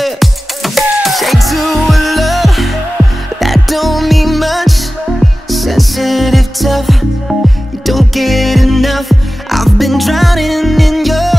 Shake to a love that don't mean much. Sensitive, tough, you don't get enough. I've been drowning in your,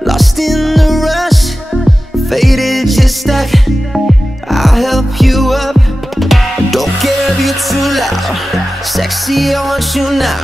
lost in the rush, faded, just stuck. I'll help you up. Don't care if you're too loud. Sexy, I want you now.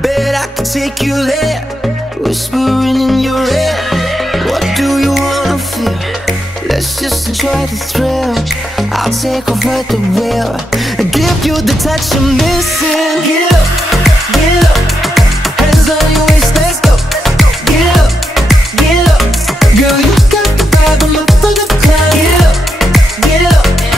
Bet I can take you there. Whispering in your Let's just enjoy the thrill. I'll take over the wheel and give you the touch you're missing. Get